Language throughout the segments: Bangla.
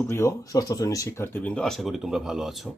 সুপ্রিয় ষষ্ঠ শ্রেণির শিক্ষার্থীবৃন্দ, আশা করি তোমরা ভালো আছো।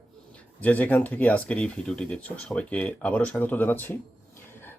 যে যেখান থেকে আজকের এই ভিডিওটি দেখছ, সবাইকে আবারও স্বাগত জানাচ্ছি।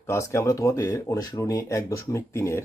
তো আজকে আমরা তোমাদের অনুশীলনী এক দশমিক তিনের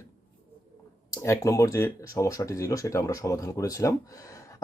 এক নম্বর যে সমস্যাটি ছিল, সেটা আমরা সমাধান করেছিলাম।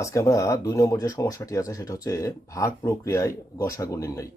আজকে আমরা দুই নম্বর যে সমস্যাটি আছে, সেটা হচ্ছে ভাগ প্রক্রিয়ায় গসাগু নির্ণয়।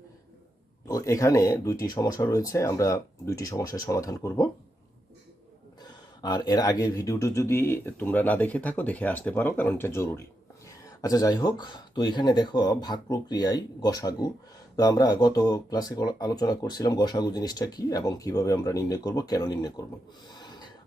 তো এখানে দুইটি সমস্যা রয়েছে, আমরা দুইটি সমস্যার সমাধান করব। আর এর আগের ভিডিওটি যদি তোমরা না দেখে থাকো, দেখে আসতে পারো, কারণ এটা জরুরি। আচ্ছা যাই হোক, তো এখানে দেখো, ভাগ প্রক্রিয়ায় গসাগু। তো আমরা গত ক্লাসে আলোচনা করছিলাম গসাগু জিনিসটা কি এবং কীভাবে আমরা নির্ণয় করব, কেন নির্ণয় করব।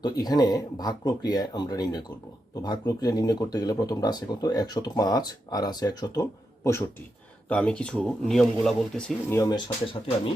তো এখানে ভাগ প্রক্রিয়ায় আমরা নির্ণয় করব। তো ভাগ প্রক্রিয়া নির্ণয় করতে গেলে প্রথমটা আছে কত? একশত পাঁচ, আর আছে একশত পঁয়ষট্টি। তো আমি কিছু নিয়মগুলা বলতেছি, নিয়মের সাথে সাথে আমি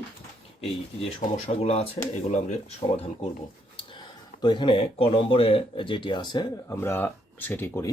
এই যে সমস্যাগুলো আছে, এগুলো আমরা সমাধান করব। তো এখানে ক নম্বরে যেটি আছে, আমরা সেটি করি।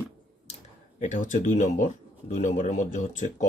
এটা হচ্ছে দুই নম্বর। দুই নম্বরের মধ্যে হচ্ছে ক।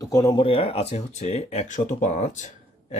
তো ক নম্বরে আছে হচ্ছে একশত পাঁচ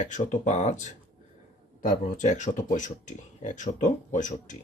একশত পাঁচ, তারপর হচ্ছে একশত পঁয়ষট্টি একশত পঁয়ষট্টি।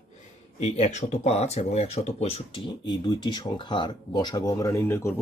এই একশত পাঁচ এবং একশত পঁয়ষট্টি, এই দুইটি সংখ্যার বসাগো আমরা নির্ণয় করব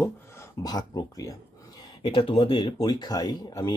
ভাগ প্রক্রিয়া। এটা তোমাদের পরীক্ষায় আমি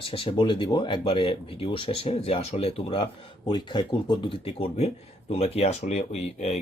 শেষে বলে দিব একবারে ভিডিও শেষে যে আসলে তোমরা পরীক্ষায় কোন পদ্ধতিতে করবে। তোমরা কি আসলে ওই এই,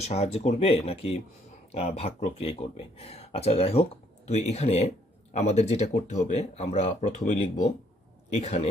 সাহায্য করবে নাকি ভাগ প্রক্রিয়ায় করবে? আচ্ছা যাই হোক তো এখানে আমাদের যেটা করতে হবে আমরা প্রথমে লিখব এখানে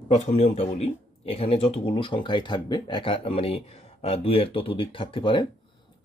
প্রথম নিয়মটা বলি এখানে যতগুলো সংখ্যাই থাকবে একা মানে দুইয়ের ততোধিক থাকতে পারে।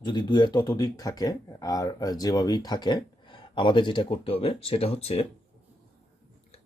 যদি দুইয়ের ততোধিক থাকে আর যেভাবেই থাকে আমাদের যেটা করতে হবে সেটা হচ্ছে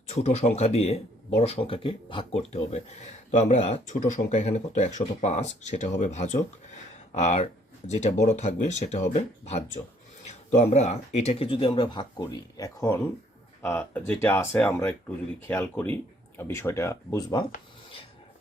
ছোট সংখ্যা দিয়ে বড় সংখ্যাকে ভাগ করতে হবে। তো আমরা ছোট সংখ্যা এখানে কত? একশত পাঁচ, সেটা হবে ভাজক। আর যেটা বড় থাকবে সেটা হবে ভাজ্য। তো আমরা এটাকে যদি আমরা ভাগ করি, এখন যেটা আছে আমরা একটু যদি খেয়াল করি, বিষয়টা বুঝবা,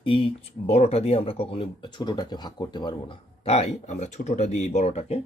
এই বড়টা দিয়ে আমরা কখনো ছোটটাকে ভাগ করতে পারব না। তাই আমরা ছোটটা দিয়ে এই বড়টাকে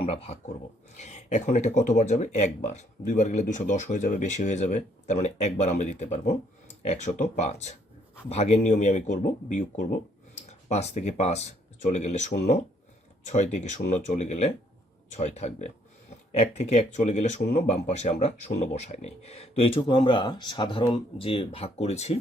আমরা ভাগ করব। এখন এটা কতবার যাবে? একবার। দুইবার গেলে দুশো দশ হয়ে যাবে, বেশি হয়ে যাবে। তার মানে একবার আমরা দিতে পারব একশত পাঁচ। ভাগের নিয়মে আমি করব, বিয়োগ করব। পাঁচ থেকে পাঁচ চলে গেলে শূন্য, ছয় থেকে শূন্য চলে গেলে ছয় থাকবে। এক থেকে এক চলে গেলে শূন্য, বাম পাশে আমরা শূন্য বসাই নেই। তো এইটুকু আমরা সাধারণ যে ভাগ করেছি,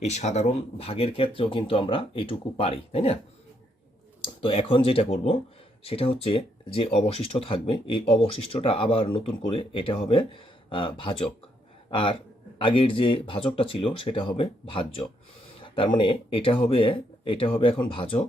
এই সাধারণ ভাগের ক্ষেত্রেও কিন্তু আমরা এইটুকু পারি, তাই না? তো এখন যেটা করব সেটা হচ্ছে যে অবশিষ্ট থাকবে, এই অবশিষ্টটা আবার নতুন করে এটা হবে ভাজক। আর আগের যে ভাজকটা ছিল সেটা হবে ভাজ্য। তার মানে এটা হবে এটা হবে এখন ভাজক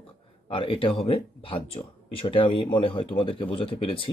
আর এটা হবে ভাজ্য। বিষয়টা আমি মনে হয় তোমাদেরকে বোঝাতে পেরেছি।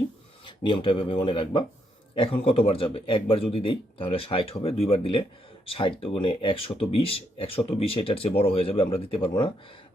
নিয়মটা এভাবে মনে রাখবা। এখন কতবার যাবে? একবার যদি দেই, তাহলে ষাট হবে। দুইবার দিলে ষাট গুণে একশত বিশ। একশত বিশ এটার চেয়ে বড় হয়ে যাবে, আমরা দিতে পারব না।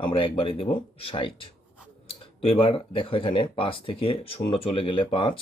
আমরা একবারে দেব ষাট। তো এবার দেখো এখানে পাঁচ থেকে শূন্য চলে গেলে পাঁচ,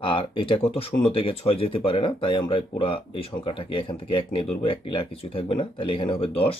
আর এটা কত? শূন্য থেকে ছয় যেতে পারে না, তাই আমরা পুরা এই সংখ্যাটাকে এখান থেকে এক নিয়ে ধরবো এক নিলে আর কিছুই থাকবে না, তাহলে এখানে হবে দশ।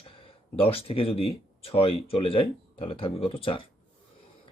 দশ থেকে যদি ছয় চলে যায়, তাহলে থাকবে কত? চার।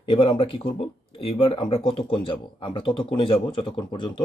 এবার আমরা কি করব? এবার আমরা কতক্ষণ যাব? আমরা ততক্ষণে যাব যতক্ষণ পর্যন্ত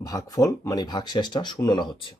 ভাগফল মানে ভাগশেষটা শূন্য না হচ্ছে।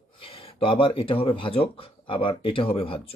তো আবার এটা হবে ভাজক, আবার এটা হবে ভাজ্য।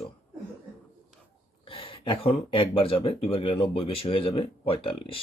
এখন একবার যাবে, দুইবার গেলে নব্বই বেশি হয়ে যাবে, পঁয়তাল্লিশ।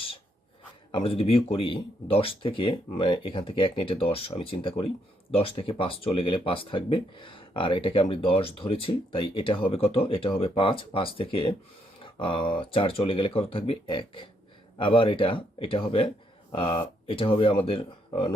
আমরা যদি বিয়োগ করি, দশ থেকে মানে এখান থেকে এক নেটে দশ, আমি চিন্তা করি, দশ থেকে পাঁচ চলে গেলে পাঁচ থাকবে। আর এটাকে আমি দশ ধরেছি, তাই এটা হবে কত? এটা হবে পাঁচ পাঁচ থেকে চার চলে গেলে কত থাকবে? এক। আবার এটা এটা হবে এটা হবে আমাদের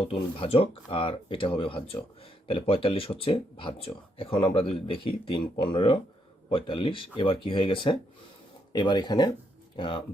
নতুন ভাজক, আর এটা হবে ভাজ্য। তাহলে পঁয়তাল্লিশ হচ্ছে ভাজ্য। এখন আমরা যদি দেখি তিন পনেরো, পঁয়তাল্লিশ, এবার কি হয়ে গেছে? এবার এখানে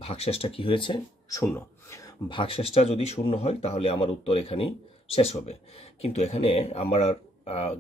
ভাগশেষটা কি হয়েছে? শূন্য। ভাগশেষটা যদি শূন্য হয়, তাহলে আমার উত্তর এখানেই শেষ হবে। কিন্তু এখানে আমার আর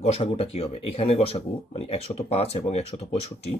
গসাগুটা কি হবে? এখানে গসাগু মানে একশত পাঁচ এবং একশত পঁয়ষট্টি,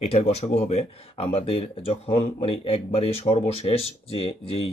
এটার গসাগু হবে আমাদের যখন মানে একবারে সর্বশেষ যে, যেই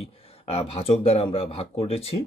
ভাজক দ্বারা আমরা ভাগ করেছি,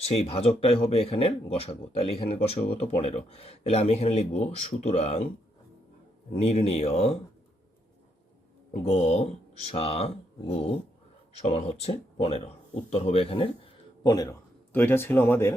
সেই ভাজকটাই হবে এখানের গসাগু। তাহলে এখানে গসাগু কত? পনেরো। তাহলে আমি এখানে লিখব, সুতরাং নির্ণীয় গ, সা, গু সমান হচ্ছে পনেরো। উত্তর হবে এখানের পনেরো। তো এটা ছিল আমাদের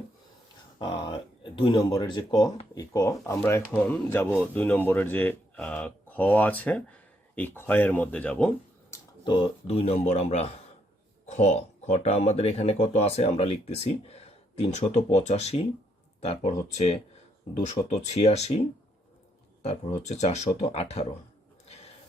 দুই নম্বরের যে ক, এই ক। আমরা এখন যাব দুই নম্বরের যে খ আছে, এই ক্ষয়ের মধ্যে যাব। তো দুই নম্বর আমরা খ। খটা আমাদের এখানে কত আছে? আমরা লিখতেছি তিনশত পঁচাশি, তারপর হচ্ছে দুশত ছিয়াশি, তারপর হচ্ছে চারশত আঠারো।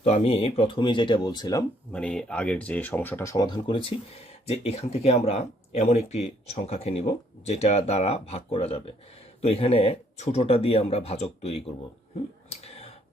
তো আমি প্রথমেই যেটা বলছিলাম মানে আগের যে সমস্যাটা সমাধান করেছি, যে এখান থেকে আমরা এমন একটি সংখ্যাকে নিব, যেটা দ্বারা ভাগ করা যাবে। তো এখানে ছোটটা দিয়ে আমরা ভাজক তৈরি করব?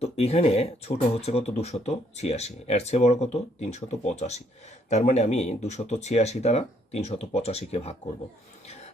তো এখানে ছোট হচ্ছে কত? দুশত ছিয়াশি। এর চেয়ে বড় কত? তিনশত পঁচাশি। তার মানে আমি দুশত ছিয়াশি দ্বারা তিনশত পঁচাশিকে ভাগ করব।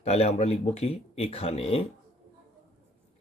তাহলে আমরা লিখব কি? এখানে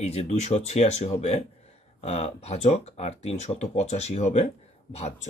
এই যে দুইশো ছিয়াশি হবে ভাজক আর তিনশত পঁচাশি হবে ভাজ্য।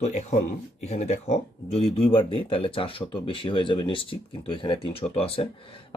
তো এখন এখানে দেখো, যদি দুইবার দিই, তাহলে চারশত বেশি হয়ে যাবে নিশ্চিত, কিন্তু এখানে তিনশত আছে,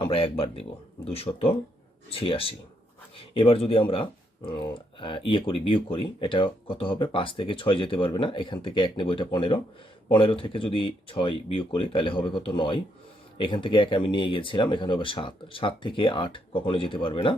আমরা একবার দিব দুইশত ছিয়াশি এবার যদি আমরা ইয়ে করি, বিয়োগ করি, এটা কত হবে? পাঁচ থেকে ছয় যেতে পারবে না, এখান থেকে এক নেব, এটা পনেরো। পনেরো থেকে যদি ছয় বিয়োগ করি, তাহলে হবে কত? নয়। এখান থেকে এক আমি নিয়ে গিয়েছিলাম, এখানে হবে সাত। সাত থেকে আট কখনো যেতে পারবে না।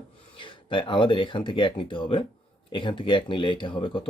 তাই আমাদের এখান থেকে এক নিতে হবে। এখান থেকে এক নিলে এটা হবে কত?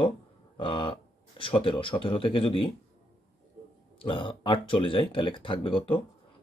সতেরো। সতেরো থেকে যদি আট চলে যায়, তাহলে থাকবে কত?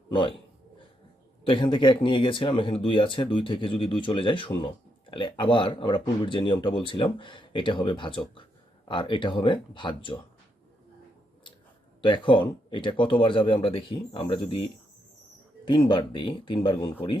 নয়। তো এখান থেকে এক নিয়ে গিয়েছিলাম, এখানে দুই আছে, দুই থেকে যদি দুই চলে যায়, শূন্য। তাহলে আবার আমরা পূর্বের যে নিয়মটা বলছিলাম, এটা হবে ভাজক। আর এটা হবে ভাজ্য। তো এখন এটা কতবার যাবে আমরা দেখি। আমরা যদি তিনবার দিই, তিনবার গুণ করি,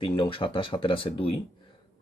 তিন নং সাতাশ হাতের আছে দুই।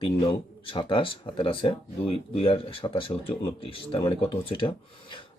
তিন নং সাতাশ হাতের আছে, দুই দুই আর সাতাশে হচ্ছে উনত্রিশ। তার মানে কত হচ্ছে এটা?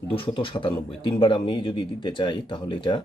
দুশত সাতানব্বই। তিনবার আমি যদি দিতে চাই, তাহলে এটা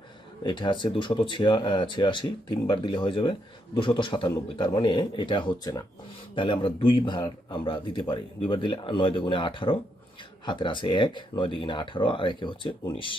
এটা আছে দুশত ছিয়া ছিয়াশি। তিনবার দিলে হয়ে যাবে দুশত সাতানব্বই। তার মানে এটা হচ্ছে না। তাহলে আমরা দুইবার আমরা দিতে পারি। দুইবার দিলে নয় দুগুণে আঠারো, হাতের আছে এক, নয় দুগুণে আঠারো, আর একে হচ্ছে উনিশ।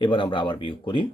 এবার আমরা আবার বিয়োগ করি।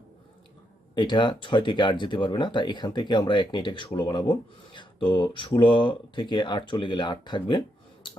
এটা ছয় থেকে আট যেতে পারবে না তাই এখান থেকে আমরা এক নিয়ে এটাকে ষোলো বানাবো। তো ষোলো থেকে আট চলে গেলে আট থাকবে।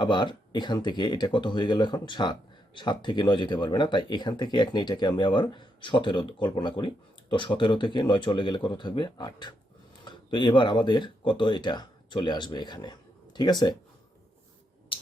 আবার এখান থেকে এটা কত হয়ে গেল এখন? সাত। সাত থেকে নয় যেতে পারবে না, তাই এখান থেকে এক নিয়ে এটাকে আমি আবার সতেরো কল্পনা করি। তো সতেরো থেকে নয় চলে গেলে কত থাকবে? আট। তো এবার আমাদের কত এটা চলে আসবে এখানে, ঠিক আছে?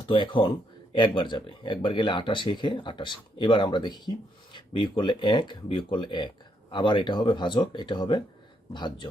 তো এখন একবার যাবে। একবার গেলে আটাশি এখে আটাশি। এবার আমরা দেখি বিয়োগ করলে এক, বিয়োগ করলে এক। আবার এটা হবে ভাজক, এটা হবে ভাজ্য।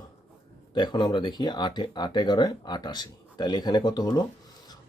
তো এখন আমরা দেখি আটে আট এগারোয় আটাশি। তাহলে এখানে কত হলো?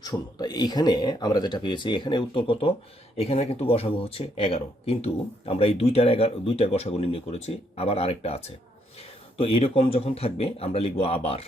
শূন্য। তো এইখানে আমরা যেটা পেয়েছি, এখানে উত্তর কত? এখানে কিন্তু গসাগু হচ্ছে এগারো। কিন্তু আমরা এই দুইটার এগারো দুইটার গসাগু নির্ণয় করেছি, আবার আরেকটা আছে। তো এরকম যখন থাকবে, আমরা লিখব আবার।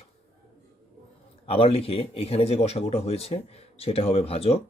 আবার লিখে এখানে যে গসাগুটা হয়েছে, সেটা হবে ভাজক,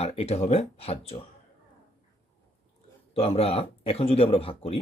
আর এটা হবে ভাজ্য। তো আমরা, এখন যদি আমরা ভাগ করি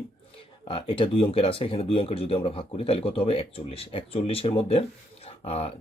এটা দুই অঙ্কের আছে, এখানে দুই অঙ্কের যদি আমরা ভাগ করি, তাহলে কত হবে? একচল্লিশ। একচল্লিশের মধ্যে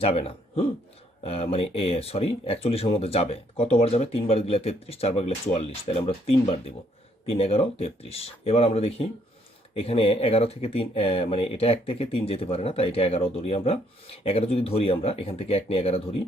যাবে না, হুম? মানে এ, সরি, একচল্লিশের মধ্যে যাবে। কতবার যাবে? তিনবার গেলে তেত্রিশ, চারবার গেলে চুয়াল্লিশ, তাহলে আমরা তিনবার দেব। তিন, এগারো, তেত্রিশ। এবার আমরা দেখি, এখানে এগারো থেকে তিন মানে এটা এক থেকে তিন যেতে পারে না, তাই এটা এগারো ধরি আমরা। এগারো যদি ধরি আমরা, এখান থেকে এক নিয়ে এগারো ধরি,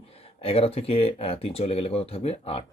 এগারো থেকে তিন চলে গেলে কত থাকবে? আট।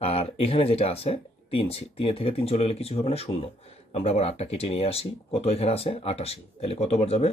আর এখানে যেটা আছে তিন তিনের থেকে তিন চলে গেলে কিছু হবে না, শূন্য। আমরা আবার আটটা কেটে নিয়ে আসি। কত এখানে আছে? আটাশি। তাহলে কতবার যাবে?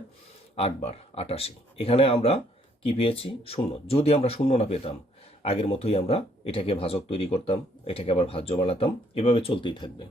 আটবার, আটাশি। এখানে আমরা কি পেয়েছি? শূন্য। যদি আমরা শূন্য না পেতাম, আগের মতোই আমরা এটাকে ভাজক তৈরি করতাম, এটাকে আবার ভাজ্য বানাতাম, এভাবে চলতেই থাকবে।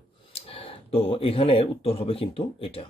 তো এখানে উত্তর হবে কিন্তু এটা।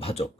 ভাজক।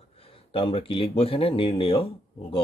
তা আমরা কি লিখব এখানে? নির্ণয় গ,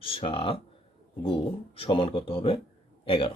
সা, গু সমান কত হবে? এগারো।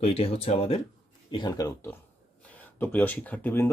তো এটাই হচ্ছে আমাদের এখানকার উত্তর। তো প্রিয় শিক্ষার্থীবৃন্দ,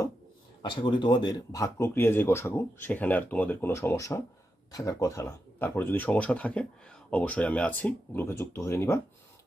আশা করি তোমাদের ভাগ প্রক্রিয়া যে গসাগু, সেখানে আর তোমাদের কোনো সমস্যা থাকার কথা না। তারপরে যদি সমস্যা থাকে, অবশ্যই আমি আছি, গ্রুপে যুক্ত হয়ে নিবা।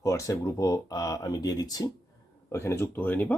হোয়াটসঅ্যাপ গ্রুপও আমি দিয়ে দিচ্ছি। ওইখানে যুক্ত হয়ে নিবা,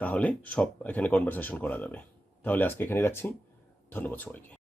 তাহলে সব এখানে কনভারসেশন করা যাবে। তাহলে আজকে এখানে রাখছি। ধন্যবাদ সবাইকে।